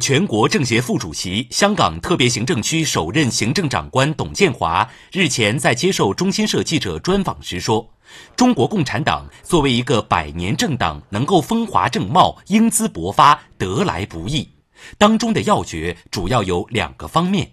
全国政协副主席、香港特别行政区首任行政长官董建华日前在接受中新社记者专访时说：“中国共产党作为一个百年政党，能够风华正茂、英姿勃发，得来不易。当中的要诀主要有两个方面。”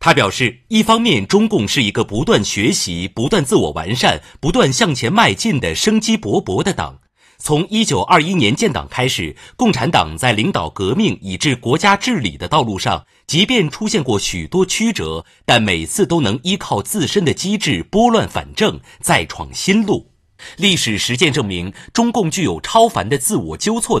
他表示，一方面，中共是一个不断学习、不断自我完善、不断向前迈进的生机勃勃的党。从一九二一年建党开始，共产党在领导革命以至国家治理的道路上，即便出现过许多曲折，但每次都能依靠自身的机制拨乱反正，再创新路。历史实践证明，中共具有超凡的自我纠错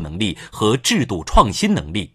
能力和制度创新能力。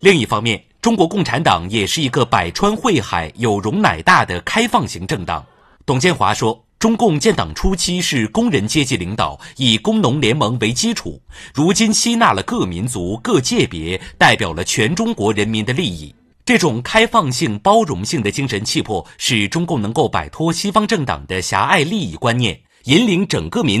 另一方面，中国共产党也是一个百川汇海、有容乃大的开放型政党。董建华说：“中共建党初期是工人阶级领导，以工农联盟为基础，如今吸纳了各民族、各界别，代表了全中国人民的利益。这种开放性、包容性的精神气魄，使中共能够摆脱西方政党的狭隘利益观念，引领整个民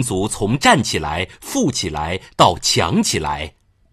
族从站起来、富起来到强起来。”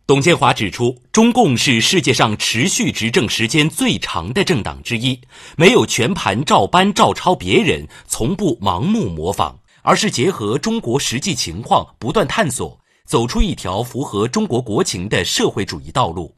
董建华指出，中共是世界上持续执政时间最长的政党之一，没有全盘照搬照抄别人，从不盲目模仿，而是结合中国实际情况不断探索，走出一条符合中国国情的社会主义道路。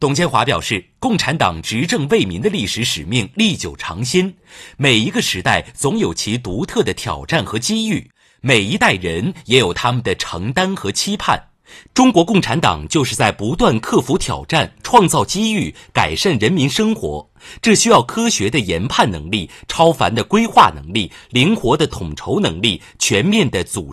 董建华表示，共产党执政为民的历史使命历久常新，每一个时代总有其独特的挑战和机遇，每一代人也有他们的承担和期盼。中国共产党就是在不断克服挑战、创造机遇、改善人民生活。这需要科学的研判能力、超凡的规划能力、灵活的统筹能力、全面的组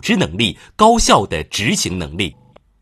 织能力、高效的执行能力。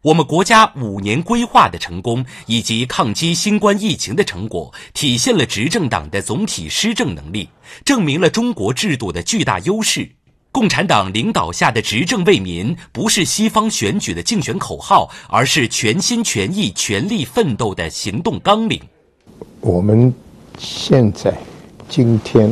我们国家五年规划的成功，以及抗击新冠疫情的成果，体现了执政党的总体施政能力，证明了中国制度的巨大优势。共产党领导下的执政为民，不是西方选举的竞选口号，而是全心全意、全力奋斗的行动纲领。我们现在今天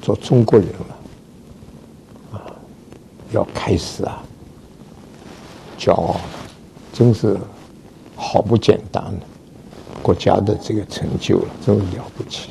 做中国人了，啊，要开始啊，骄傲，真是好不简单的国家的这个成就了，真了不起，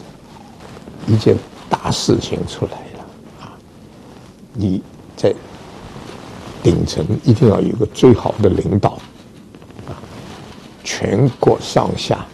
一件大事情出来。你在顶层一定要有一个最好的领导，啊，全国上下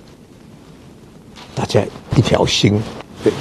大家一条心，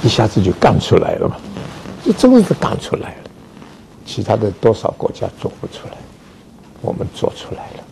一下子就干出来了嘛，就这真的是干出来了。其他的多少国家做不出来，我们做出来了，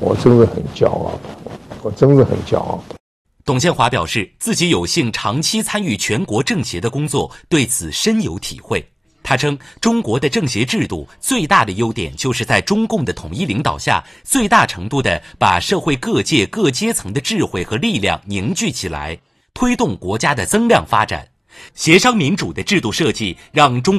我真是很骄傲的，我真是很骄傲的。董建华表示，自己有幸长期参与全国政协的工作，对此深有体会。他称，中国的政协制度最大的优点，就是在中共的统一领导下，最大程度的把社会各界各阶层的智慧和力量凝聚起来，推动国家的增量发展。协商民主的制度设计，让中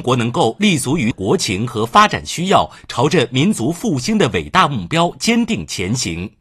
国能够立足于国情和发展需要，朝着民族复兴的伟大目标坚定前行。